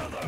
another!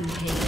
Rampage.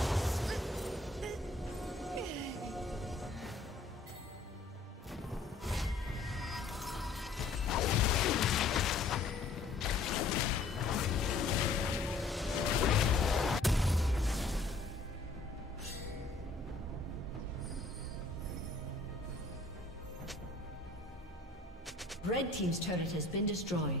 Red Team's turret has been destroyed.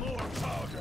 More powder!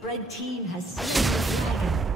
Red Team has slain the dragon.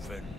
Moving.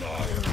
Bathe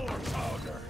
More powder.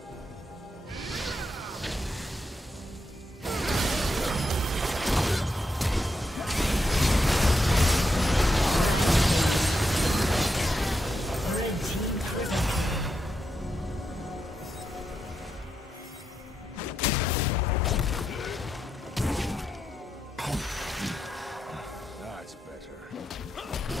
That's better.